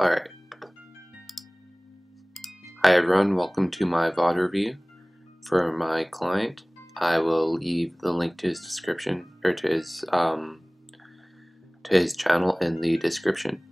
Alright. Hi everyone, welcome to my VOD review for my client. I will leave the link to his description, or to his, um, to his channel in the description.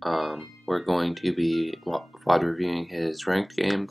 Um, we're going to be VOD reviewing his ranked game,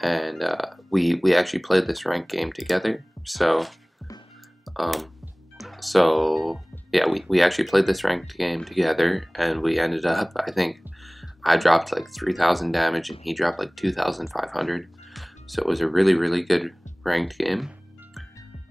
and uh, we, we actually played this ranked game together, so, um, so yeah, we, we actually played this ranked game together, and we ended up, I think, I dropped like 3,000 damage and he dropped like 2,500. So it was a really, really good ranked game.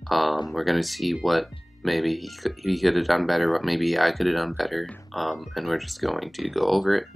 Um, we're going to see what maybe he could, he could have done better, what maybe I could have done better. Um, and we're just going to go over it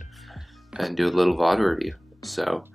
and do a little VOD review. So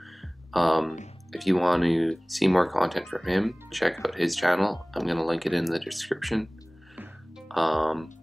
um, if you want to see more content from him, check out his channel. I'm going to link it in the description. Um,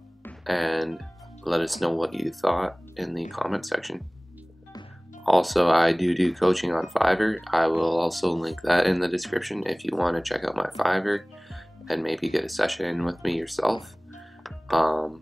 and let us know what you thought in the comment section. Also, I do do coaching on Fiverr. I will also link that in the description if you want to check out my Fiverr and maybe get a session with me yourself. Um,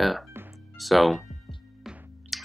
yeah, so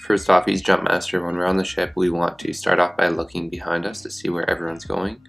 first off, he's Jump Master. When we're on the ship, we want to start off by looking behind us to see where everyone's going.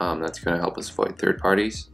Um, that's going to help us avoid third parties.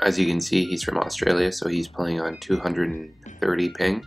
As you can see, he's from Australia, so he's playing on 230 ping.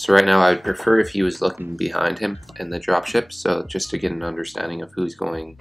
So right now I would prefer if he was looking behind him in the dropship, so just to get an understanding of who's going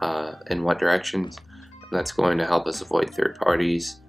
uh, in what directions. That's going to help us avoid third parties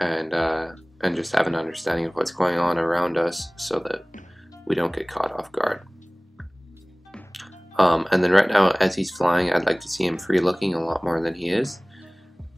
and uh, and just have an understanding of what's going on around us so that we don't get caught off guard. Um, and then right now, as he's flying, I'd like to see him free looking a lot more than he is.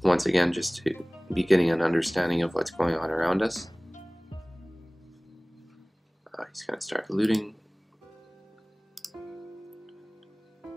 Once again, just to be getting an understanding of what's going on around us. Uh, he's going to start looting.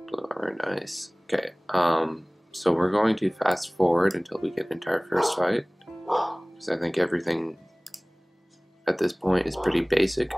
Blue armor, nice. Okay, um, so we're going to fast forward until we get into our first fight. Because I think everything at this point is pretty basic.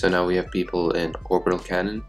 So now we have people in orbital cannon.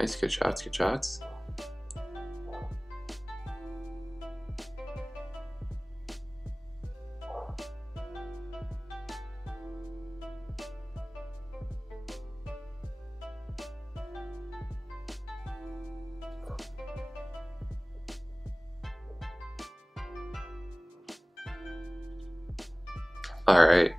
Nice, good shots, good shots.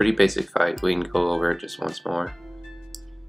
Pretty basic fight. We can go over it just once more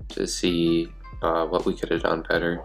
to see uh, what we could have done better.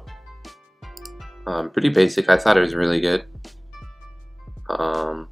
Um, pretty basic. I thought it was really good. Um,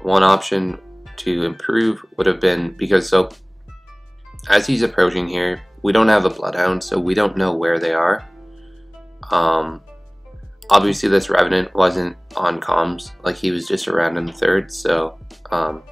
one option to improve would have been because so as he's approaching here, we don't have a bloodhound, so we don't know where they are. Um, obviously, this revenant wasn't on comms, like he was just around in the third, so um,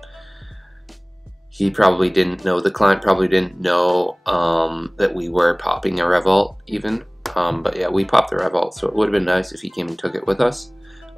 he probably didn't know, the client probably didn't know um, that we were popping a Rev ult even. Um, but yeah, we popped the Rev ult, so it would have been nice if he came and took it with us.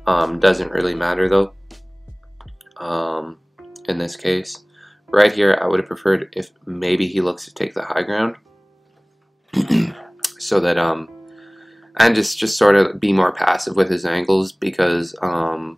Um, doesn't really matter though, um, in this case. Right here, I would have preferred if maybe he looks to take the high ground. so that, um, and just, just sort of be more passive with his angles because um,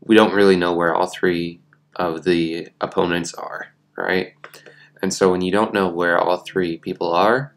we don't really know where all three of the opponents are right? And so when you don't know where all three people are,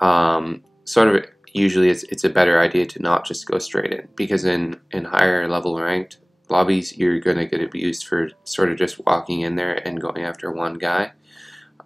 um, sort of usually it's, it's a better idea to not just go straight in because in, in higher level ranked lobbies, you're going to get abused for sort of just walking in there and going after one guy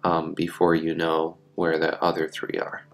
um, before you know where the other three are.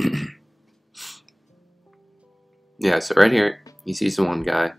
yeah, so right here, he sees the one guy.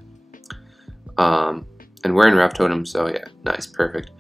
Um, and we're in Totem, so yeah, nice, perfect.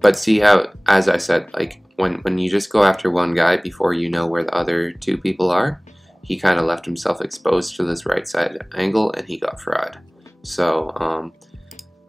But see how, as I said, like when, when you just go after one guy before you know where the other two people are, he kind of left himself exposed to this right side angle and he got fried. So um,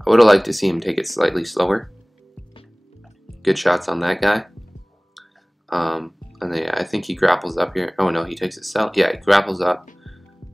I would have liked to see him take it slightly slower. Good shots on that guy. Um, and then, yeah, I think he grapples up here. Oh no, he takes it cell. Yeah, he grapples up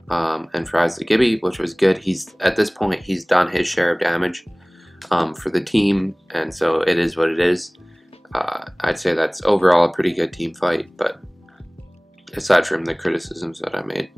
um, and fries the Gibby, which was good. He's at this point he's done his share of damage um, for the team, and so it is what it is. Uh, I'd say that's overall a pretty good team fight, but aside from the criticisms that I made.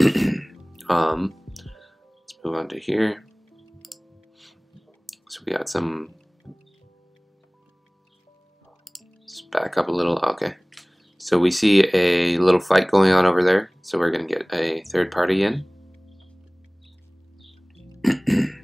um, let's move on to here. So we got some. Let's back up a little. Okay. So we see a little fight going on over there. So we're going to get a third party in.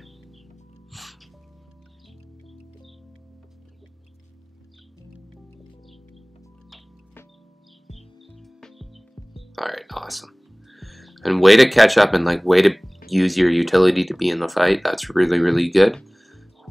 And way to catch up and like way to use your utility to be in the fight. That's really, really good.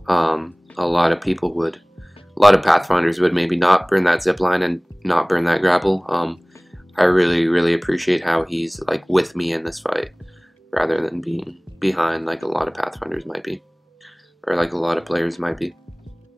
Um, a lot of people would, a lot of Pathfinders would maybe not burn that zip line and not burn that grapple. Um, I really, really appreciate how he's like with me in this fight rather than being behind like a lot of Pathfinders might be or like a lot of players might be.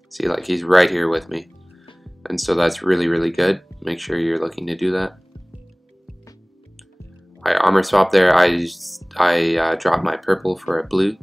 See, like he's right here with me. And so that's really, really good. Make sure you're looking to do that. I armor swap there. I I uh, dropped my purple for a blue.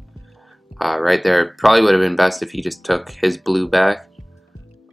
Uh, right there, probably would have been best if he just took his blue back.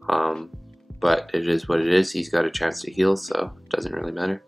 Um, but it is what it is. He's got a chance to heal, so it doesn't really matter.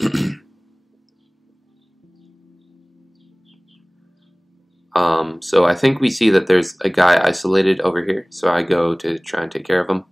um, so I think we see that there's a guy isolated over here, so I go to try and take care of him.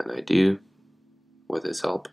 And I do, with his help.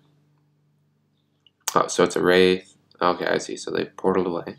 Oh, so it's a Wraith. Okay, I see. So they portaled away.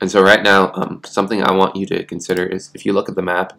And so right now, um, something I want you to consider is if you look at the map,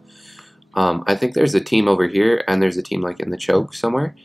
um, I think there's a team over here and there's a team like in the choke somewhere.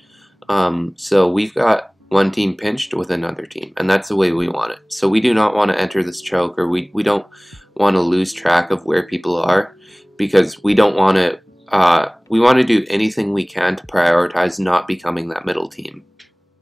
Um, so we've got one team pinched with another team, and that's the way we want it. So we do not want to enter this choke or we, we don't want to lose track of where people are because we don't want to uh, we want to do anything we can to prioritize not becoming that middle team,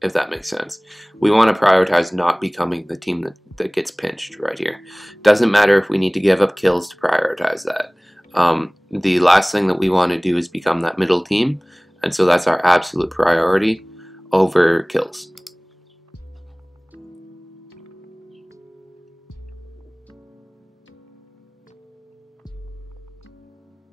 if that makes sense. We want to prioritize not becoming the team that, that gets pinched right here. Doesn't matter if we need to give up kills to prioritize that. Um, the last thing that we want to do is become that middle team, and so that's our absolute priority over kills.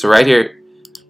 So right here,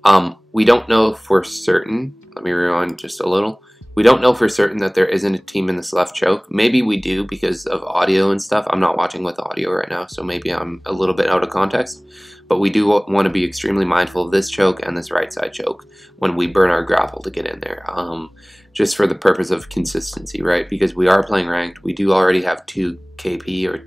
um, we don't know for certain. Let me rewind just a little. We don't know for certain that there isn't a team in this left choke. Maybe we do because of audio and stuff. I'm not watching with audio right now, so maybe I'm a little bit out of context. But we do want to be extremely mindful of this choke and this right side choke when we burn our grapple to get in there. Um, just for the purpose of consistency, right? Because we are playing ranked. We do already have two KP or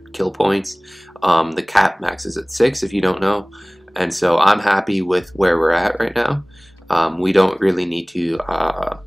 kill points. Um, the cap maxes at six, if you don't know. And so I'm happy with where we're at right now. Um, we don't really need to uh,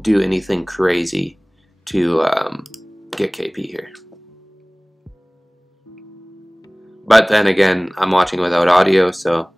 do anything crazy to um, get KP here. But then again, I'm watching without audio, so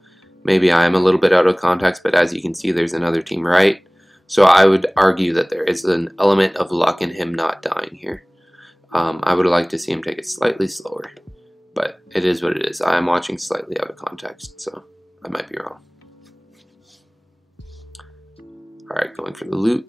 maybe I'm a little bit out of context, but as you can see, there's another team right. So I would argue that there is an element of luck in him not dying here. Um, I would like to see him take it slightly slower but it is what it is. I am watching slightly out of context, so I might be wrong. Alright, going for the loot.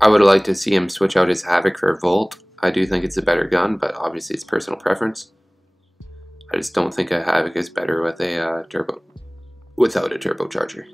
I would like to see him switch out his Havoc for a Volt. I do think it's a better gun, but obviously it's personal preference. I just don't think a Havoc is better with a uh, turbo, without a turbocharger.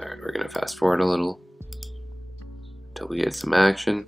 Alright. Alright, we're to fast forward a little until we get some action.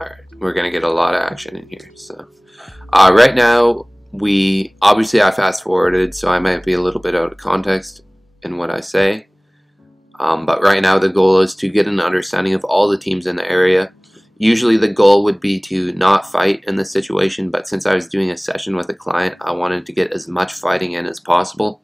Alright, we're going to get a lot of action in here. So, uh, right now, we obviously I fast forwarded, so I might be a little bit out of context in what I say. Um, but right now, the goal is to get an understanding of all the teams in the area Usually the goal would be to not fight in this situation, but since I was doing a session with a client, I wanted to get as much fighting in as possible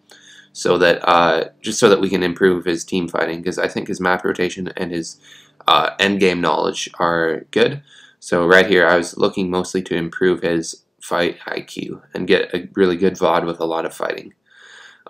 so that uh, just so that we can improve his team fighting because I think his map rotation and his uh, end game knowledge are good. So right here, I was looking mostly to improve his fight IQ and get a really good VOD with a lot of fighting.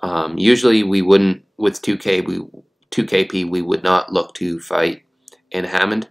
Um, usually we wouldn't, with 2K, we 2KP, we would not look to fight in Hammond,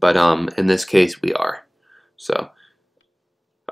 but um, in this case we are. So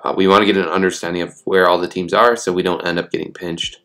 uh, we want to get an understanding of where all the teams are so we don't end up getting pinched.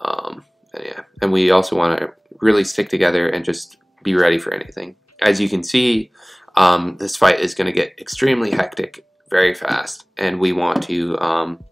Um, and yeah, and we also want to really stick together and just be ready for anything. As you can see, um, this fight is going to get extremely hectic very fast, and we want to. Um,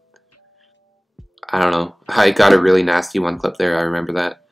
I don't know. I got a really nasty one clip there. I remember that.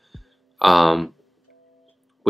Um,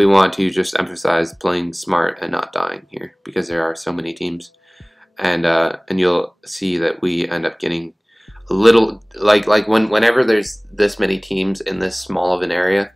we want to just emphasize playing smart and not dying here because there are so many teams, and uh, and you'll see that we end up getting a little like like when whenever there's this many teams in this small of an area.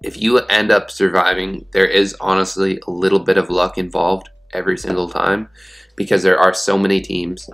If you end up surviving, there is honestly a little bit of luck involved every single time because there are so many teams.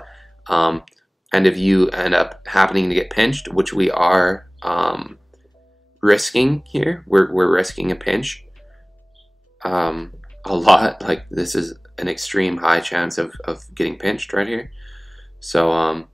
Um, and if you end up happening to get pinched, which we are um, risking here, we're, we're risking a pinch um, a lot. Like this is an extreme high chance of, of getting pinched right here. So um,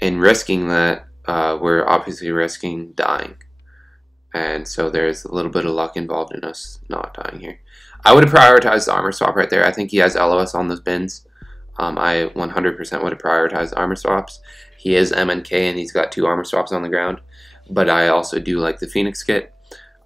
in risking that, uh, we're obviously risking dying. And so there's a little bit of luck involved in us not dying here. I would have prioritized the armor swap right there. I think he has LOS on those bins. Um, I 100% would have prioritized armor swaps. He is MNK and he's got two armor swaps on the ground. But I also do like the Phoenix kit.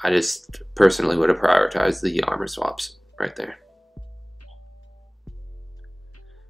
I just personally would have prioritized the armor swaps right there.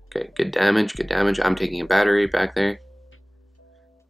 Okay, good damage, good damage. I'm taking a battery back there.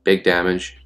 Big damage.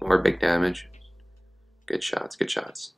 More big damage. Good shots, good shots.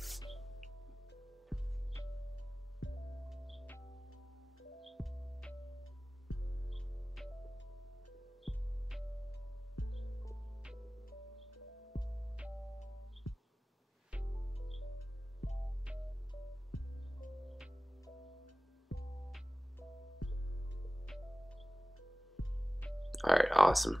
Awesome.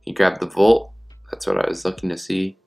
He grabbed the Volt. That's what I was looking to see.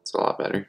It's a lot better.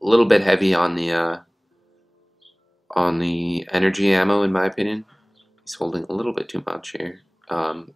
A little bit heavy on the uh, on the energy ammo, in my opinion. He's holding a little bit too much here. Um,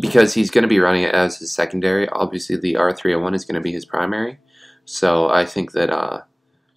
because he's going to be running it as his secondary. Obviously, the R301 is going to be his primary. So I think that uh,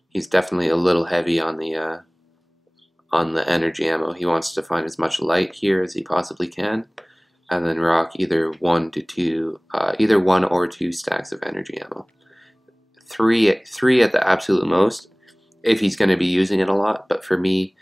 he's definitely a little heavy on the uh, on the energy ammo. He wants to find as much light here as he possibly can, and then rock either one to two, uh, either one or two stacks of energy ammo. Three, three at the absolute most, if he's going to be using it a lot. But for me,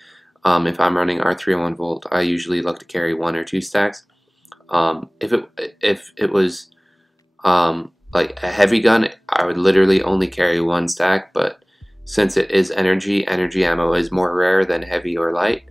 um, if I'm running R301 Volt, I usually look to carry one or two stacks. Um, if it if it was um, like a heavy gun, I would literally only carry one stack, but since it is energy, energy ammo is more rare than heavy or light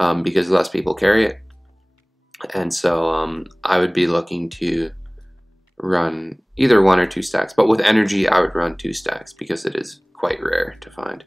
um, because less people carry it. And so um, I would be looking to run either one or two stacks. But with energy, I would run two stacks because it is quite rare to find.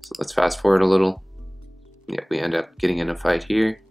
So let's fast forward a little. Yeah, we end up getting in a fight here.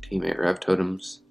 Teammate rev totems.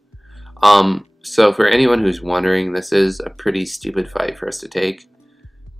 Um, so for anyone who's wondering, this is a pretty stupid fight for us to take.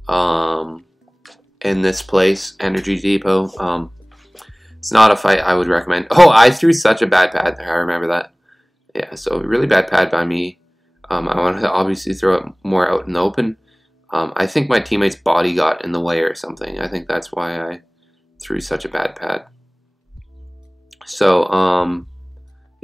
Um, in this place, Energy Depot. Um, it's not a fight I would recommend. Oh, I threw such a bad pad there. I remember that. Yeah, so really bad pad by me. Um, I wanted to obviously throw it more out in the open. Um, I think my teammate's body got in the way or something. I think that's why I threw such a bad pad. So, um,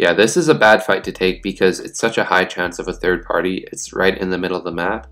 yeah, this is a bad fight to take because it's such a high chance of a third party. It's right in the middle of the map,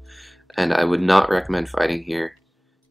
and I would not recommend fighting here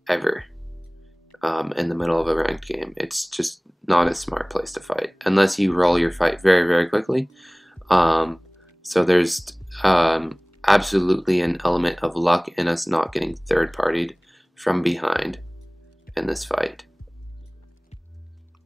ever um, in the middle of a ranked game. It's just not a smart place to fight unless you roll your fight very, very quickly. Um, so there's um, absolutely an element of luck in us not getting third partied from behind in this fight.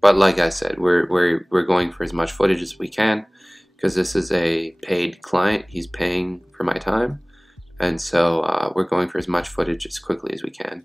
But like I said, we're, we're, we're going for as much footage as we can because this is a paid client. He's paying for my time. And so uh, we're going for as much footage as quickly as we can.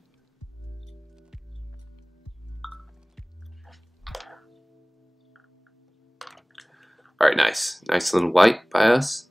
All right, nice. Nice little white by us.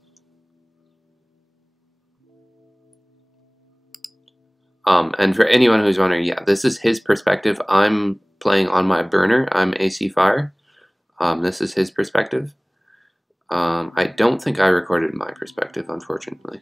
Um, and for anyone who's wondering, yeah, this is his perspective. I'm playing on my burner. I'm AC Fire. Um, this is his perspective. Um, I don't think I recorded my perspective, unfortunately.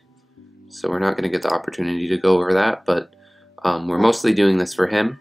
So we're not going to get the opportunity to go over that, but um, we're mostly doing this for him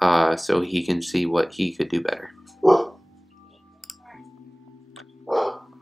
uh, so he can see what he could do better.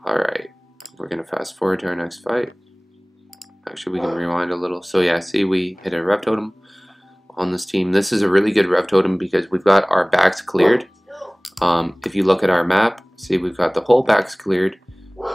Alright, we're going to fast forward to our next fight. Actually, we can rewind a little. So yeah, see, we hit a rev totem on this team. This is a really good rev totem because we've got our backs cleared. Um, if you look at our map, see we've got the whole backs cleared.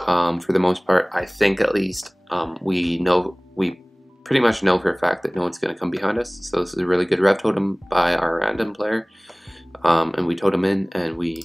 Um, for the most part, I think at least um, we know we pretty much know for a fact that no one's going to come behind us. So this is a really good rev totem by our random player, um, and we totem in and we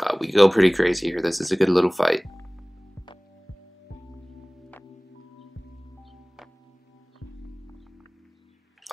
uh, we go pretty crazy here. This is a good little fight.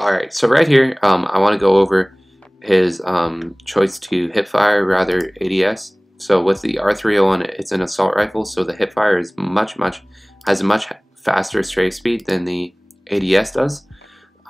All right, so right here, um, I want to go over his um, choice to hipfire rather ADS. So with the R301, it's an assault rifle, so the hipfire is much, much has a much faster strafe speed than the ADS does.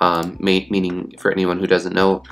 Um, meaning, for anyone who doesn't know,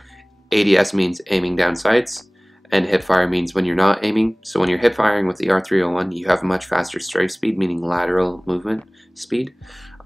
ADS means aiming down sights, and hipfire means when you're not aiming. So when you're hipfiring with the R301, you have much faster strafe speed, meaning lateral movement speed.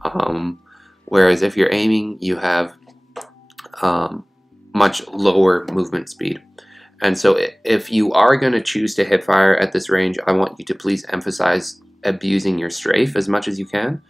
Um, whereas if you're aiming, you have um, much lower movement speed. And so if you are going to choose to hip fire at this range, I want you to please emphasize abusing your strafe as much as you can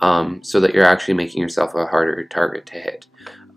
um, so that you're actually making yourself a harder target to hit.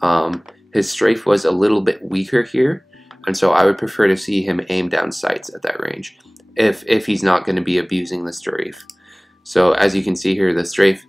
Um, his strafe was a little bit weaker here, and so I would prefer to see him aim down sights at that range if, if he's not going to be abusing the strafe. So as you can see here, the strafe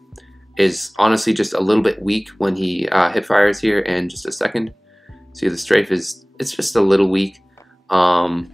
is honestly just a little bit weak when he uh, hip fires here in just a second. See the strafe is it's just a little weak. Um,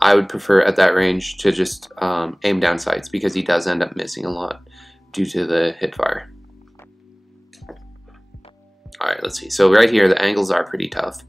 I would prefer at that range to just um, aim down sights because he does end up missing a lot due to the hip fire. Alright, let's see. So right here, the angles are pretty tough.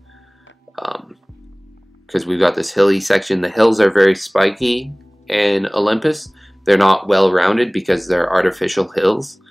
Because um, we've got this hilly section. The hills are very spiky in Olympus. They're not well rounded because they're artificial hills.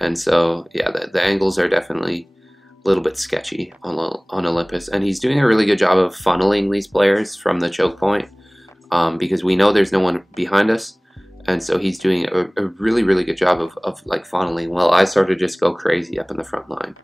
And so, yeah, the, the angles are definitely a little bit sketchy on, on Olympus. And he's doing a really good job of funneling these players from the choke point um, because we know there's no one behind us. And so he's doing a, a, really, really good job of, of like funneling. Well, I sort of just go crazy up in the front line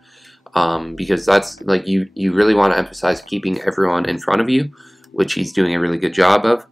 um, because that's like you, you really want to emphasize keeping everyone in front of you, which he's doing a really good job of.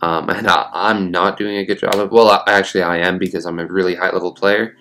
Um, and I, am not doing a good job of. Well, I, actually, I am because I'm a really high level player,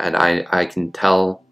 and I I can tell,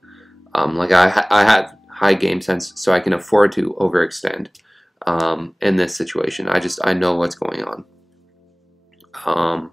um, like I I have high game sense, so I can afford to overextend um, in this situation. I just I know what's going on. Um,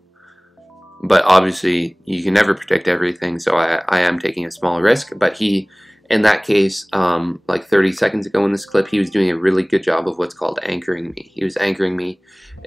but obviously, you can never predict everything, so I I am taking a small risk. But he in that case, um, like 30 seconds ago in this clip, he was doing a really good job of what's called anchoring me. He was anchoring me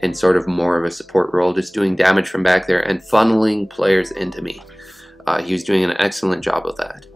in sort of more of a support role, just doing damage from back there and funneling players into me. Uh, he was doing an excellent job of that.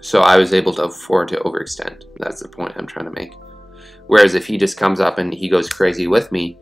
So I was able to afford to overextend. That's the point I'm trying to make. Whereas if he just comes up and he goes crazy with me,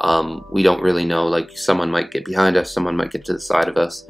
um, we don't really know. Like someone might get behind us, someone might get to the side of us.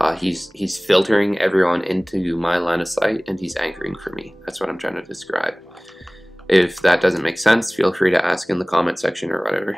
Uh, he's he's filtering everyone into my line of sight, and he's anchoring for me. That's what I'm trying to describe. If that doesn't make sense, feel free to ask in the comment section or whatever.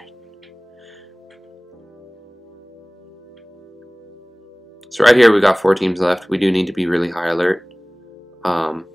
So right here we got four teams left. We do need to be really high alert. Um,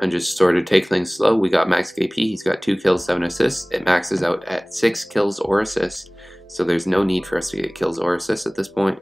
and just sort of take things slow. We got Max KP, he's got 2 kills, 7 assists. It maxes out at 6 kills or assists, so there's no need for us to get kills or assists at this point.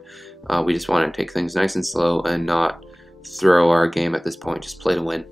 Uh, we just want to take things nice and slow and not throw our game at this point, just play to win.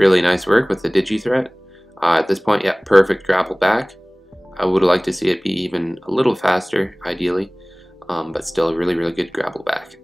Really nice work with the Digi threat. Uh, at this point, yeah, perfect grapple back. I would like to see it be even a little faster, ideally, um, but still a really, really good grapple back.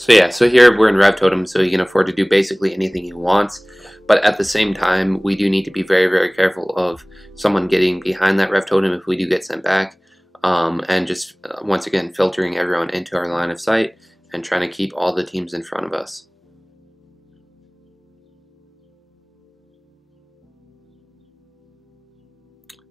So yeah, so here we're in Rev Totem, so he can afford to do basically anything he wants. But at the same time, we do need to be very, very careful of someone getting behind that Rev Totem if we do get sent back. Um, and just, uh, once again, filtering everyone into our line of sight and trying to keep all the teams in front of us.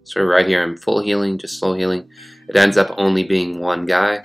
So right here, I'm full healing, just slow healing. It ends up only being one guy,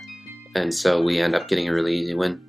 and so we end up getting a really easy win.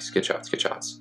Nice, good shots, good shots.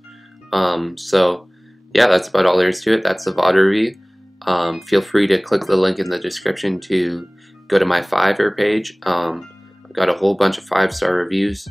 Um, so yeah, that's about all there is to it. That's the VOD review. Um, feel free to click the link in the description to go to my Fiverr page. Um, I've got a whole bunch of five-star reviews.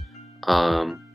Um,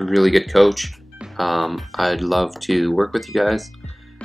really good coach. Um, I'd love to work with you guys.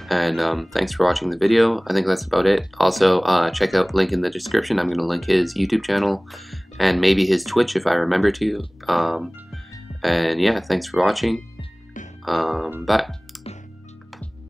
And um, thanks for watching the video. I think that's about it. Also, uh, check out link in the description. I'm going to link his YouTube channel and maybe his Twitch if I remember to. And yeah, thanks for watching. Um, bye.